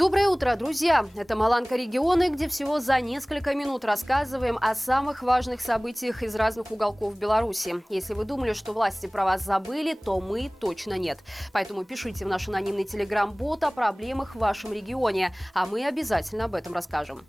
Доброе утро, друзья! Это «Маланка регионы», где всего за несколько минут рассказываем о самых важных событиях из разных уголков Беларуси. Если вы думали, что власти про вас забыли, то мы точно нет. Поэтому пишите в наш анонимный телеграм-бот о проблемах в вашем регионе, а мы обязательно об этом расскажем.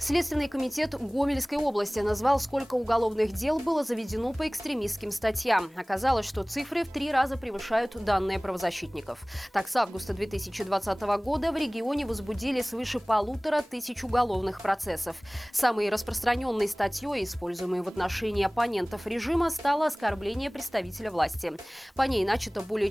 Следственный комитет Гомельской области назвал, сколько уголовных дел было заведено по экстремистским статьям. Оказалось, что цифры в три раза превышают данные правозащитников. Так, с августа 2020 года в регионе возбудили свыше полутора тысяч уголовных процессов. Самой распространенной статьей, используемой в отношении оппонентов режима, стало оскорбление представителя власти. По ней начато более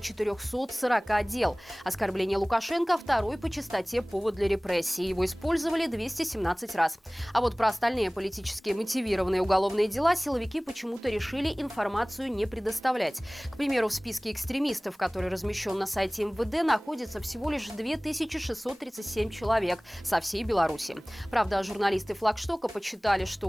440 дел. Оскорбление Лукашенко – второй по частоте повод для репрессий. Его использовали 217 раз. А вот про остальные политически мотивированные уголовные дела силовики почему-то решили информацию не предоставлять. К примеру, в списке экстремистов, который размещен на сайте МВД, находится всего лишь 2637 человек со всей Беларуси. Правда, журналисты флагштока подсчитали, что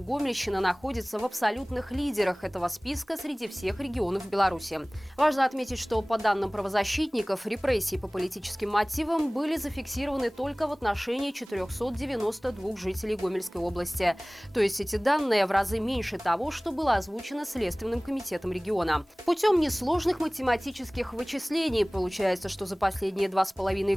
Гомельщина находится в абсолютных лидерах этого списка среди всех регионов Беларуси. Важно отметить, что по данным правозащитников, репрессии по политическим мотивам были зафиксированы только в отношении 492 жителей Гомельщины Гомельской области. То есть эти данные в разы меньше того, что было озвучено Следственным комитетом региона. Путем несложных математических вычислений получается, что за последние два с половиной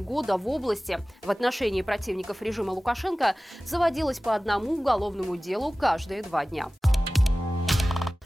года в области в отношении противников режима Лукашенко заводилось по одному уголовному делу каждые два дня.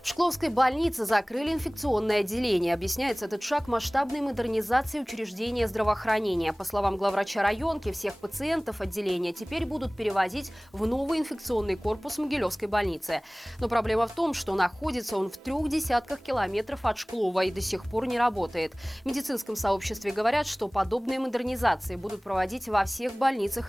Шкловской больнице закрыли инфекционное отделение. Объясняется этот шаг масштабной модернизации учреждения здравоохранения. По словам главврача районки, всех пациентов отделения теперь будут перевозить в новый инфекционный корпус Могилевской больницы. Но проблема в том, что находится он в трех десятках километров от Шклова и до сих пор не работает. В медицинском сообществе говорят, что подобные модернизации будут проводить во всех больницах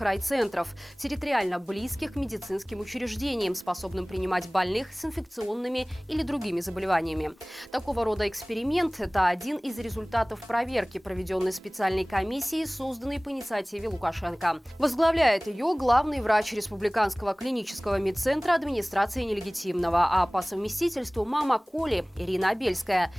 райцентров, территориально близких к медицинским учреждениям, способным принимать больных с инфекционными или другими заболеваниями. Такого рода эксперимент – это один из результатов проверки, проведенной специальной комиссией, созданной по инициативе Лукашенко. Возглавляет ее главный врач Республиканского клинического медцентра администрации нелегитимного, а по совместительству мама Коли Ирина Абельская.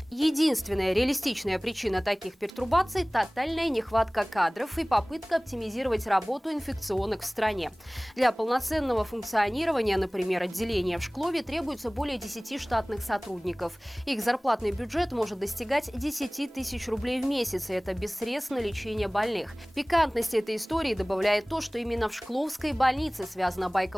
Единственная реалистичная причина таких пертурбаций – тотальная нехватка кадров и попытка оптимизировать работу инфекционных в стране. Для полноценного функционирования, например, отделения в Шклове требуется более 10 штатных штатных сотрудников. Их зарплатный бюджет может достигать 10 тысяч рублей в месяц, и это без средств на лечение больных. Пикантности этой истории добавляет то, что именно в Шкловской больнице связана байка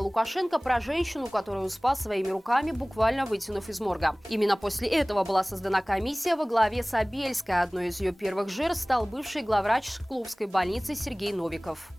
Лукашенко про женщину, которую спас своими руками, буквально вытянув из морга. Именно после этого была создана комиссия во главе Сабельской. Одной из ее первых жертв стал бывший главврач Шкловской больницы Сергей Новиков.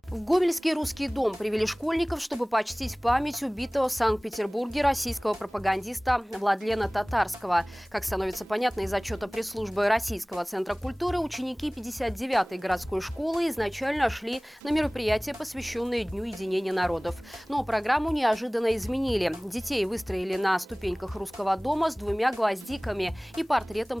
В Гомельский русский дом привели школьников, чтобы почтить память убитого в Санкт-Петербурге российского пропагандиста Владлена Татарского. Как становится понятно из отчета пресс-службы Российского центра культуры, ученики 59-й городской школы изначально шли на мероприятие, посвященное Дню единения народов. Но программу неожиданно изменили. Детей выстроили на ступеньках русского дома с двумя гвоздиками и портретом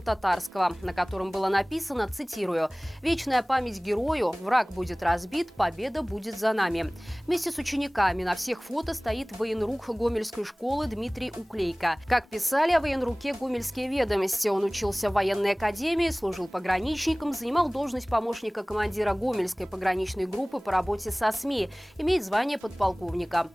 Татарского, на котором было написано, цитирую, «Вечная память герою, враг будет разбит, победа будет за нами. Вместе с учениками на всех фото стоит военрук Гомельской школы Дмитрий Уклейко. Как писали о военруке Гомельские ведомости, он учился в военной академии, служил пограничником, занимал должность помощника командира Гомельской пограничной группы по работе со СМИ, имеет звание подполковника.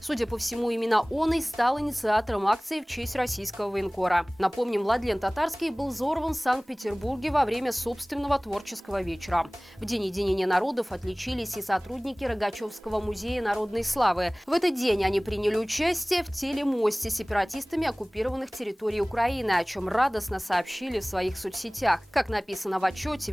Судя по всему, именно он и стал инициатором акции в честь российского военкора. Напомним, Владлен Татарский был взорван в Санкт-Петербурге во время собственного творческого вечера. В День единения народов отличились и сотрудники сотрудники Рогачевского музея народной славы. В этот день они приняли участие в телемосте с сепаратистами оккупированных территорий Украины, о чем радостно сообщили в своих соцсетях. Как написано в отчете,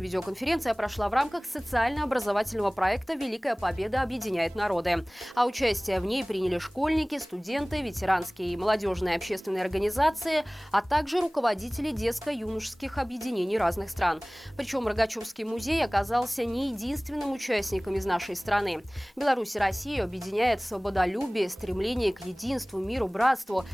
видеоконференция прошла в рамках социально-образовательного проекта «Великая Победа объединяет народы». А участие в ней приняли школьники, студенты, ветеранские и молодежные общественные организации, а также руководители детско-юношеских объединений разных стран. Причем Рогачевский музей оказался не единственным участником из нашей страны страны. Беларусь и Россию объединяет свободолюбие, стремление к единству, миру, братству.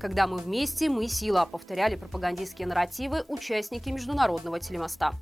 Когда мы вместе, мы сила, повторяли пропагандистские нарративы участники международного телемоста.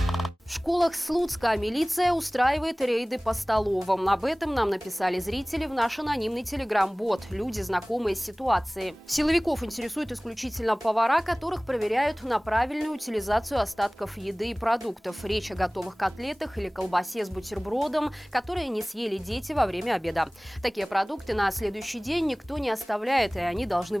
В школах Слуцка милиция устраивает рейды по столовым. Об этом нам написали зрители в наш анонимный телеграм-бот. Люди, знакомые с ситуацией. Силовиков интересуют исключительно повара, которых проверяют на правильную утилизацию остатков еды и продуктов. Речь о готовых котлетах или колбасе с бутербродом, которые не съели дети во время обеда. Такие продукты на следующий день никто не оставляет, и они должны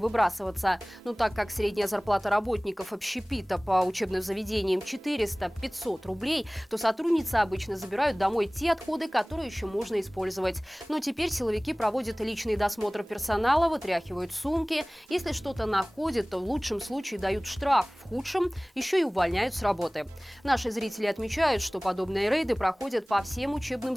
выбрасываться. Но так как средняя зарплата работников общепита по учебным заведениям 400-500 рублей, детей, то сотрудницы обычно забирают домой те отходы, которые еще можно использовать. Но теперь силовики проводят личный досмотр персонала, вытряхивают сумки. Если что-то находят, то в лучшем случае дают штраф, в худшем еще и увольняют с работы. Наши зрители отмечают, что подобные рейды проходят по всем учебным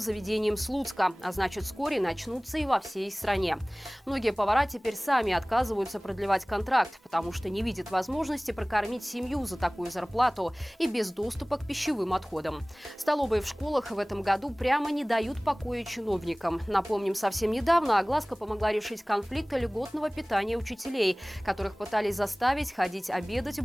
заведениям Слуцка, а значит вскоре начнутся и во всей стране. Многие повара теперь сами отказываются продлевать контракт, потому что не видят возможности прокормить семью за такую зарплату и без доступа к пищевым отходам доходам. Столовые в школах в этом году прямо не дают покоя чиновникам. Напомним, совсем недавно огласка помогла решить конфликт льготного питания учителей, которых пытались заставить ходить обедать в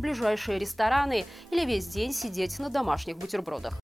ближайшие рестораны или весь день сидеть на домашних бутербродах.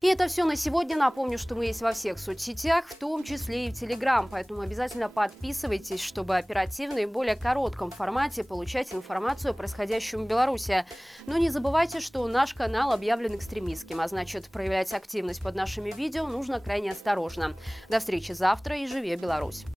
И это все на сегодня. Напомню, что мы есть во всех соцсетях, в том числе и в Телеграм. Поэтому обязательно подписывайтесь, чтобы оперативно и в более коротком формате получать информацию о происходящем в Беларуси. Но не забывайте, что наш канал объявлен экстремистским, а значит проявлять активность под нашими видео нужно крайне осторожно. До встречи завтра и живи Беларусь!